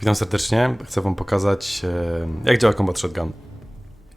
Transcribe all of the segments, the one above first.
Witam serdecznie. Chcę Wam pokazać, jak działa Combat Shotgun.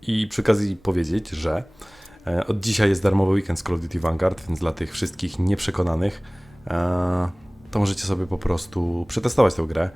I przy okazji powiedzieć, że e, od dzisiaj jest darmowy weekend z Call of Duty Vanguard, więc dla tych wszystkich nieprzekonanych, e, to możecie sobie po prostu przetestować tę grę.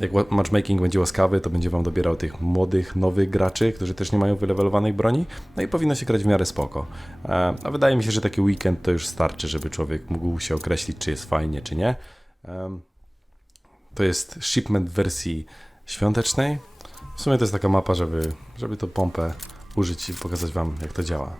Jak matchmaking będzie łaskawy, to będzie Wam dobierał tych młodych, nowych graczy, którzy też nie mają wylewelowanych broni, no i powinno się grać w miarę spoko. E, A wydaje mi się, że taki weekend to już starczy, żeby człowiek mógł się określić, czy jest fajnie, czy nie. To jest shipment w wersji świątecznej. W sumie to jest taka mapa, żeby, żeby tą pompę użyć i pokazać wam jak to działa.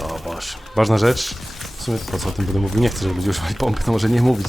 O Boże. Ważna rzecz. W sumie po co o tym będę mówił? Nie chcę, żeby ludzie używali pompy, to może nie mówić.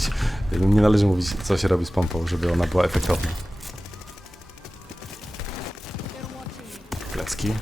Nie należy mówić, co się robi z pompą, żeby ona była efektowna. Plecki.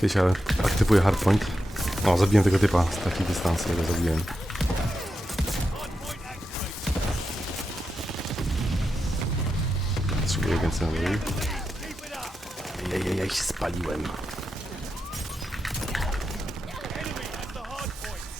Kiedyś aktywuję hardpoint. O, zabiłem tego typa z takiej dystansu, go zabiłem. Potrzebuję więcej. Ej, ej, ej, się spaliłem.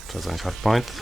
Trzeba zająć hardpoint.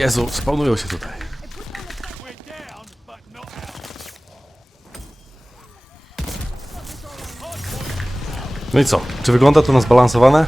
Jezu, spawnują się tutaj. No i co? Czy wygląda to na zbalansowane?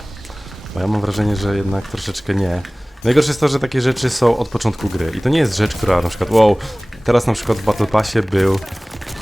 Bo ja mam wrażenie, że jednak troszeczkę nie. Najgorsze jest to, że takie rzeczy są od początku gry. I to nie jest rzecz, która na przykład, wow, teraz na przykład w Battle Passie był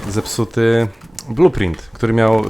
zepsuty blueprint, który miał,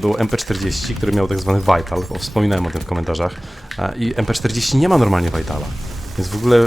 był MP40, który miał tak zwany Vital, wspominałem o tym w komentarzach. I MP40 nie ma normalnie Vitala. Więc w ogóle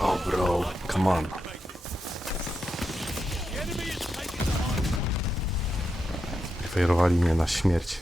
Oh bro, come on. Fajerowali mnie na śmierć.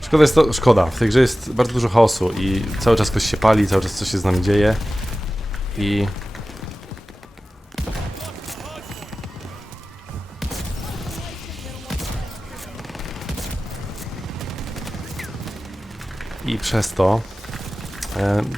Szkoda jest to, szkoda, w tej grze jest bardzo dużo chaosu i cały czas ktoś się pali, cały czas coś się z nami dzieje i... I przez to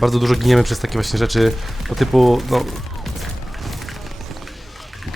bardzo dużo giniemy przez takie właśnie rzeczy po typu, no...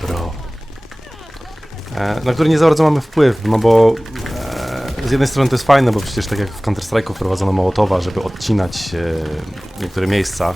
Bro. E, na które nie za bardzo mamy wpływ, no bo e, z jednej strony to jest fajne, bo przecież tak jak w Counter-Strike'u wprowadzono Mołotowa, żeby odcinać e, niektóre miejsca.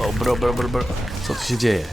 O, bro, bro, bro, bro. Co tu się dzieje?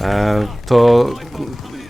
E, to,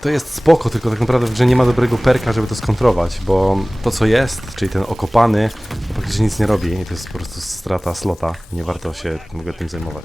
to jest spoko, tylko tak naprawdę grze nie ma dobrego perka, żeby to skontrować, bo to co jest, czyli ten okopany, praktycznie nic nie robi i to jest po prostu strata slota. Nie warto się w ogóle tym zajmować.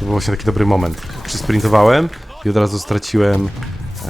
To był właśnie taki dobry moment. Przysprintowałem i od razu straciłem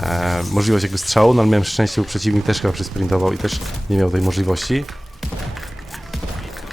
e, możliwość jakby strzału, no ale miałem szczęście, bo przeciwnik też chyba przysprintował i też nie miał tej możliwości.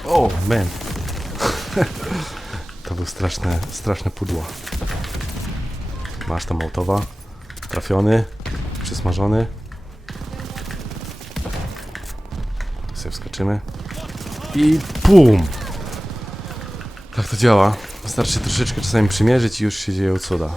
O, man. to był straszne, straszne pudło. Masz tam mołtowa. Trafiony, przysmażony. Sobie wskoczymy. I pum! Tak to działa. Wystarczy troszeczkę czasami przymierzyć i już się dzieją cuda.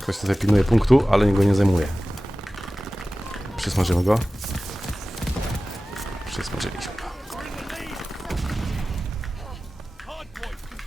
Ktoś tutaj pilnuje punktu, ale go nie zajmuje. Przysmażymy go. Przysmażyliśmy go.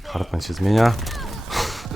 Hartman się zmienia.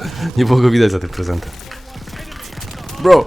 nie było go widać za tym prezentem. Bro!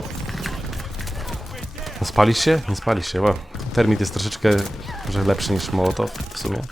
No spalisz się? Nie spalisz się. Wow. Termit jest troszeczkę może lepszy niż Mołotow w sumie.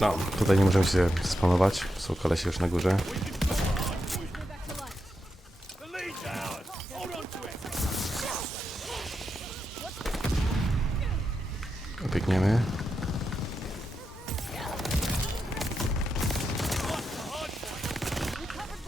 No, tutaj nie możemy się spanować. Są kolesie już na górze. Biegniemy.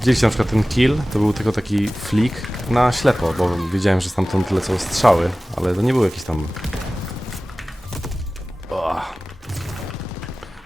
Widzieliście na przykład ten kill, to był tylko taki flick na ślepo, bo wiedziałem, że stamtąd lecą strzały, ale to nie był jakiś tam...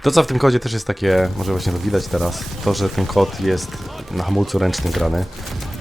To co w tym kodzie też jest takie, może właśnie to widać teraz, to że ten kod jest na hamulcu ręcznym grany.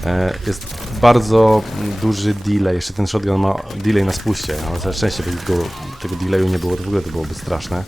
e, jest bardzo duży delay. Jeszcze ten shotgun ma delay na spuście, ale na szczęście tego, tego delayu nie było, to w ogóle to byłoby straszne.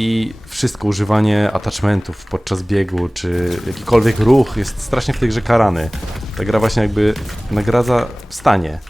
I wszystko używanie attachmentów podczas biegu, czy jakikolwiek ruch jest strasznie w tej grze karany. Ta gra właśnie jakby nagradza stanie,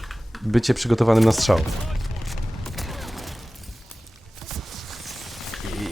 bycie przygotowanym na strzał.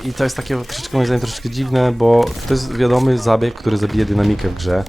I, I to jest takie troszeczkę moim zdaniem troszeczkę dziwne, bo to jest wiadomy zabieg, który zabije dynamikę w grze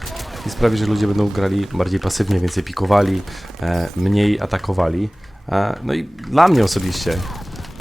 i sprawi, że ludzie będą grali bardziej pasywnie, więcej pikowali, e, mniej atakowali. E, no i dla mnie osobiście,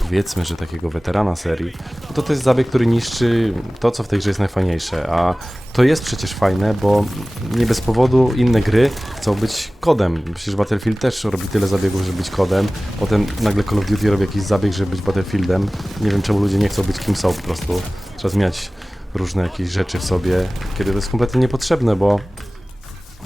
powiedzmy, że takiego weterana serii, to to jest zabieg, który niszczy to, co w tej grze jest najfajniejsze, a to jest przecież fajne, bo nie bez powodu inne gry chcą być kodem. Przecież Battlefield też robi tyle zabiegów, żeby być kodem, potem nagle Call of Duty robi jakiś zabieg, żeby być Battlefieldem. Nie wiem, czemu ludzie nie chcą być kim są po prostu. Trzeba zmieniać różne jakieś rzeczy w sobie, kiedy to jest kompletnie niepotrzebne, bo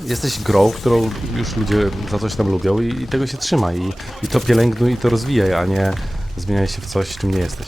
jesteś grą, którą już ludzie za coś tam lubią i, i tego się trzyma i, i to pielęgnuj i to rozwijaj, a nie zmieniaj się w coś, czym nie jesteś.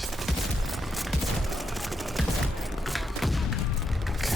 Okej.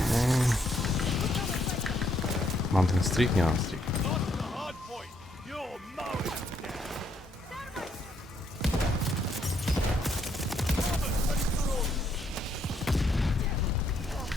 Mam ten streak? Nie mam streak.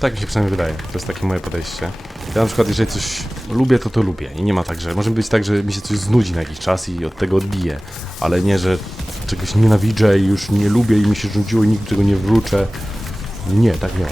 Tak mi się przynajmniej wydaje. To jest takie moje podejście. Ja na przykład, jeżeli coś lubię, to to lubię. I nie ma tak, że może być tak, że mi się coś znudzi na jakiś czas i od tego odbiję. Ale nie, że czegoś nienawidzę i już nie lubię i mi się rzuciło i nigdy tego nie wrócę. Nie, tak nie.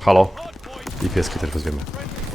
Halo? I pieski też wezwiemy.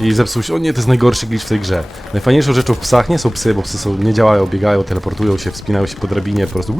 I zepsuł się. O nie, to jest najgorszy glitch w tej grze. Najfajniejszą rzeczą w psach nie są psy, bo psy są, nie działają, biegają, teleportują się, wspinają się po drabinie, po prostu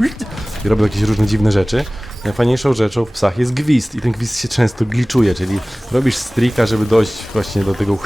i robią jakieś różne dziwne rzeczy. Najfajniejszą rzeczą w psach jest gwizd i ten gwizd się często glitchuje, czyli robisz strika, żeby dojść właśnie do tego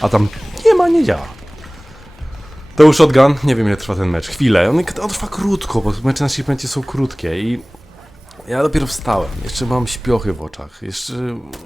a tam nie ma, nie działa. To już shotgun, nie wiem ile trwa ten mecz, chwilę. On, on trwa krótko, bo mecze na shipmencie są krótkie i ja dopiero wstałem, jeszcze mam śpiochy w oczach, jeszcze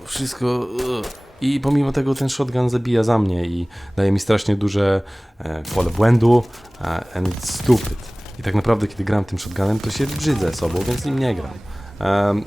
wszystko... ugh. I pomimo tego ten shotgun zabija za mnie i daje mi strasznie duże e, pole błędu and it's stupid. I tak naprawdę kiedy gram tym shotgunem to się brzydzę sobą, więc nim nie gram.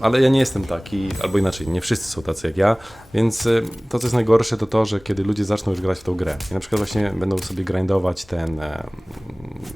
Ale ja nie jestem taki, albo inaczej, nie wszyscy są tacy jak ja, więc e, to co jest najgorsze to to, że kiedy ludzie zaczną już grać w tą grę i na przykład właśnie będą sobie grindować ten,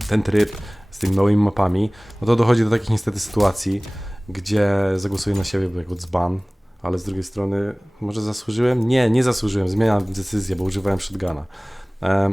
ten tryb z tymi małymi mapami, no to dochodzi do takich niestety sytuacji, gdzie zagłosuję na siebie jako dzban, ale z drugiej strony może zasłużyłem? Nie, nie zasłużyłem, zmieniam decyzję, bo używałem shotguna.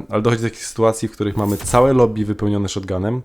Ale dochodzi do takich sytuacji, w których mamy całe lobby wypełnione shotgunem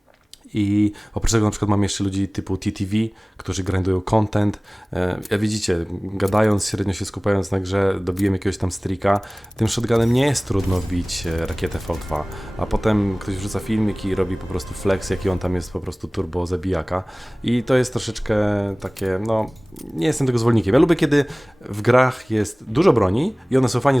i oprócz tego na przykład mamy jeszcze ludzi typu TTV, którzy grindują content. E, Jak widzicie, gadając, średnio się skupiając na grze, dobiłem jakiegoś tam strika. Tym shotgunem nie jest trudno wbić e, rakietę V2, a potem ktoś wrzuca filmik i robi po prostu flex, jaki on tam jest po prostu turbo zabijaka. I to jest troszeczkę takie, no, nie jestem tego zwolennikiem. Ja lubię, kiedy w grach jest dużo broni i one są fajnie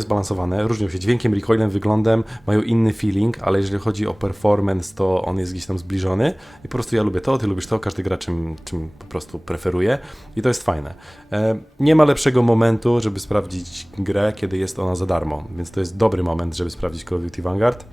zbalansowane, różnią się dźwiękiem, recoilem, wyglądem, mają inny feeling, ale jeżeli chodzi o performance, to on jest gdzieś tam zbliżony i po prostu ja lubię to, ty lubisz to, każdy gra czym, czym po prostu preferuje i to jest fajne. E, nie ma lepszego momentu, żeby sprawdzić grę, kiedy jest ona za darmo, więc to jest dobry moment, żeby sprawdzić Call of Duty Vanguard.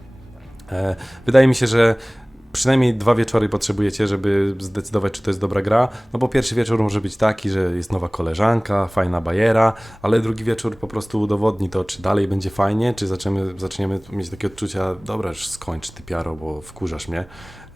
E, Wydaje mi się, że przynajmniej dwa wieczory potrzebujecie, żeby zdecydować, czy to jest dobra gra. No bo pierwszy wieczór może być taki, że jest nowa koleżanka, fajna bajera, ale drugi wieczór po prostu udowodni to, czy dalej będzie fajnie, czy zaczniemy, zaczniemy mieć takie odczucia, dobra, już skończ ty piaro, bo wkurzasz mnie.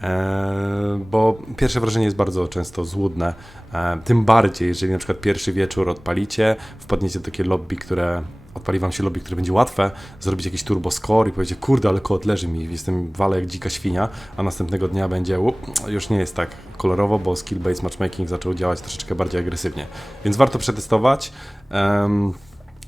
Eee, bo pierwsze wrażenie jest bardzo często złudne. Eee, tym bardziej, jeżeli na przykład pierwszy wieczór odpalicie, wpadniecie do takie lobby, które odpali wam się lobby, które będzie łatwe, zrobić jakiś turbo score i powiecie, kurde, ale kod leży mi, jestem walę jak dzika świnia, a następnego dnia będzie, up, już nie jest tak kolorowo, bo skill-based matchmaking zaczął działać troszeczkę bardziej agresywnie. Więc warto przetestować. Em,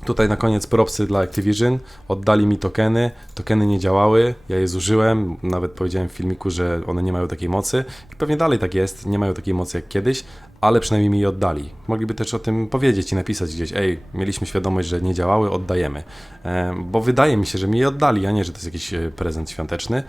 Tutaj na koniec propsy dla Activision. Oddali mi tokeny. Tokeny nie działały, ja je zużyłem. Nawet powiedziałem w filmiku, że one nie mają takiej mocy. I pewnie dalej tak jest, nie mają takiej mocy jak kiedyś, ale przynajmniej mi je oddali. Mogliby też o tym powiedzieć i napisać gdzieś: Ej, mieliśmy świadomość, że nie działały, oddajemy. E, bo wydaje mi się, że mi je oddali, a nie, że to jest jakiś e, prezent świąteczny.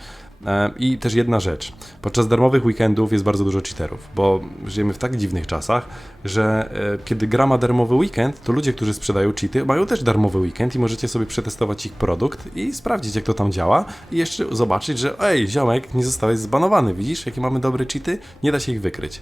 E, I też jedna rzecz. Podczas darmowych weekendów jest bardzo dużo cheaterów, bo żyjemy w tak dziwnych czasach, że kiedy gra ma darmowy weekend, to ludzie, którzy sprzedają cheaty, mają też darmowy weekend i możecie sobie przetestować ich produkt i sprawdzić, jak to tam działa i jeszcze zobaczyć, że ej, ziomek, nie zostałeś zbanowany, widzisz, jakie mamy dobre cheaty? Nie da się ich wykryć.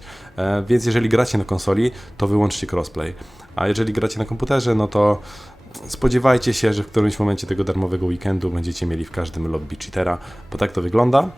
Więc jeżeli gracie na konsoli, to wyłączcie crossplay. A jeżeli gracie na komputerze, no to spodziewajcie się, że w którymś momencie tego darmowego weekendu będziecie mieli w każdym lobby cheatera, bo tak to wygląda.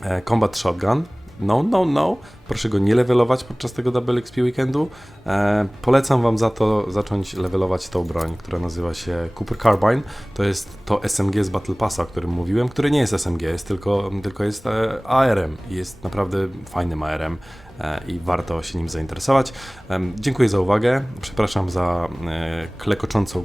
E, Combat Shotgun. No, no, no. Proszę go nie levelować podczas tego Double XP weekendu. E, polecam Wam za to zacząć levelować tą broń, która nazywa się Cooper Carbine. To jest to SMG z Battle Passa, o którym mówiłem, który nie jest SMG, jest tylko, tylko jest e, ARM jest naprawdę fajnym ARM e, i warto się nim zainteresować. Em, Dziękuję za uwagę. Przepraszam za e, klekoczącą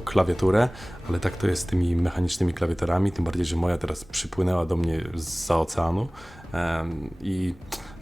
klawiaturę, ale tak to jest z tymi mechanicznymi klawiaturami, tym bardziej, że moja teraz przypłynęła do mnie za oceanu i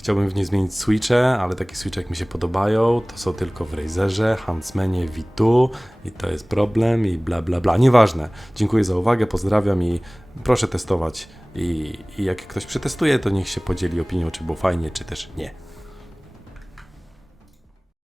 chciałbym w niej zmienić switche, ale takie switche jak mi się podobają, to są tylko w Razerze, Huntsmanie, V2 i to jest problem i bla bla bla. Nieważne. Dziękuję za uwagę, pozdrawiam i proszę testować i, i jak ktoś przetestuje, to niech się podzieli opinią, czy było fajnie, czy też nie.